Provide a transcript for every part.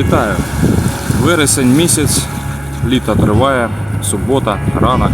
Вітаю! Вересень місяць, літо триває, субота, ранок.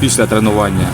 Після тренування,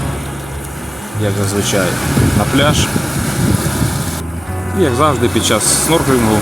як зазвичай, на пляж. І, як завжди, під час снорклінгу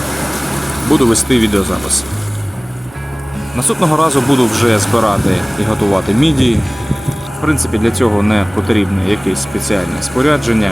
буду вести відеозапис. Наступного разу буду вже збирати і готувати мідії. В принципі, для цього не потрібне якесь спеціальне спорядження.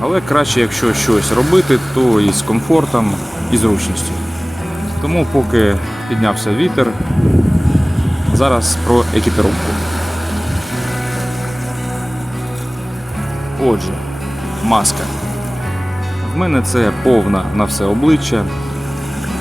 Але краще, якщо щось робити, то і з комфортом, і зручністю. Тому поки піднявся вітер, зараз про екіпіровку. Отже, маска. В мене це повна на все обличчя,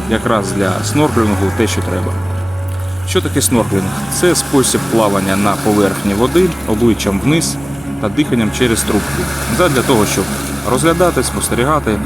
якраз для снорклінгу те, що треба. Що таке снорклінг? Це спосіб плавання на поверхні води обличчям вниз та диханням через трубку. Задля того, щоб розглядати, спостерігати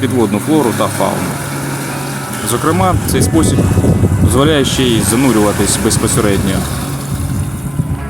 підводну флору та фауну. Зокрема, цей спосіб дозволяє ще й занурюватись безпосередньо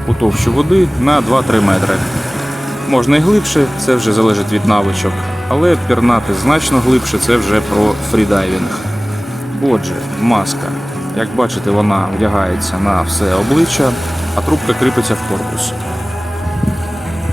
у товщу води на 2-3 метри. Можна і глибше, це вже залежить від навичок, але пірнати значно глибше це вже про фрідайвінг. Отже, маска. Як бачите, вона вдягається на все обличчя, а трубка кріпиться в корпус.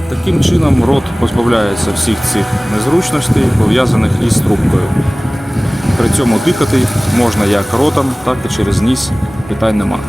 Таким чином рот позбавляється всіх цих незручностей, пов'язаних із трубкою. При цьому дихати можна як ротом, так і через ніс. Питань нема.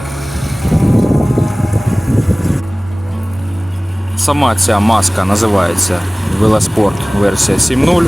Сама ця маска називається Велоспорт версія 7.0.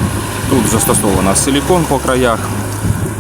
Тут застосовано силікон по краях.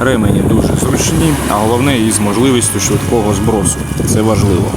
Ремені дуже зручні, а головне із можливістю швидкого збросу. Це важливо.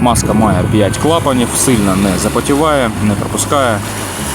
Маска має 5 клапанів, сильно не запотіває, не пропускає.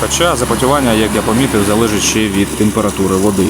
Хоча запотівання, як я помітив, залежить ще від температури води.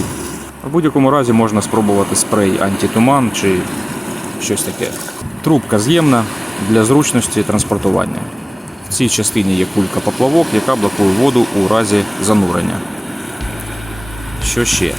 В будь-якому разі можна спробувати спрей антитуман чи щось таке. Трубка з'ємна для зручності транспортування. В цій частині є кулька поплавок, яка блокує воду у разі занурення. Що ще?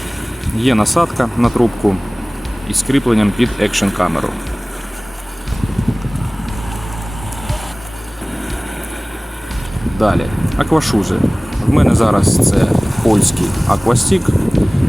Є насадка на трубку із кріпленням під екшн камеру. Далі, аквашузи. В мене зараз це польський аквастік.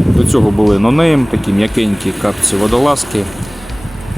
До цього були нонейм, такі м'якенькі капці водолазки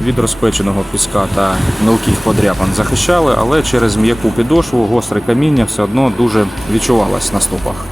від розпеченого піска та мелких подряпин захищали, але через м'яку підошву гостре каміння все одно дуже відчувалось на стопах.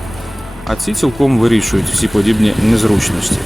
А ці цілком вирішують всі подібні незручності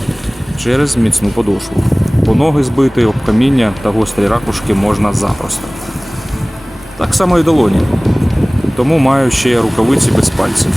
через міцну подошву. Бо ноги збити об каміння та гострі ракушки можна запросто. Так само і долоні. Тому маю ще рукавиці без пальців.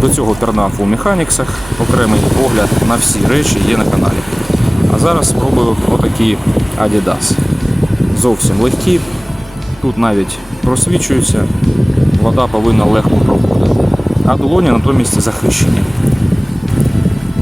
До цього пірнав у механіксах, окремий погляд на всі речі є на каналі. А зараз спробую отакі Adidas. Зовсім легкі. Тут навіть просвічуються, вода повинна легко проходити. А долоні натомість захищені.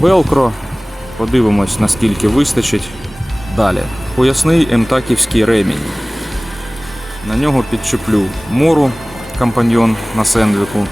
Велкро. Подивимось, наскільки вистачить. Далі. Поясний емтаківський ремінь. На нього підчеплю мору компаньйон на сендвіку,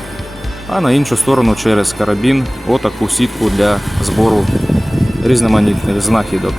а на іншу сторону через карабін отаку сітку для збору різноманітних знахідок,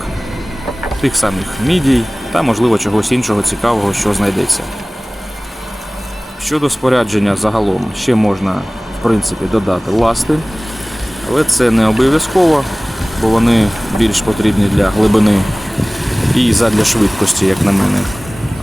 тих самих мідій та, можливо, чогось іншого цікавого, що знайдеться. Щодо спорядження загалом ще можна в принципі додати ласти, але це не обов'язково, бо вони більш потрібні для глибини і задля швидкості, як на мене.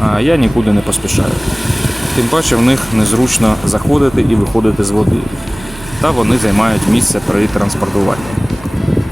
А я нікуди не поспішаю. Тим паче в них незручно заходити і виходити з води. Та вони займають місце при транспортуванні.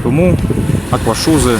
Тому аквашузи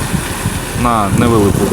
на невелику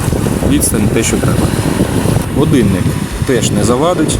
відстань те, що треба. Годинник теж не завадить.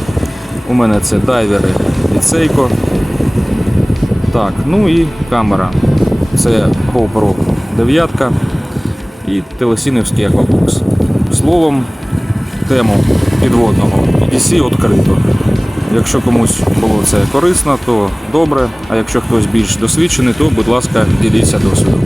У мене це дайвери від Seiko. Так, ну і камера. Це GoPro 9 і телесінівський аквабокс. Словом, тему підводного PC відкрито. Якщо комусь було це корисно, то добре. А якщо хтось більш досвідчений, то будь ласка, діліться досвідом.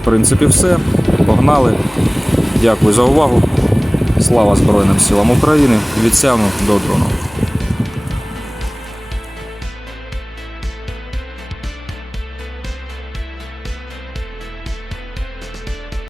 В принципі, все. Погнали. Дякую за увагу. Слава Збройним силам України. Від сяну до дрону.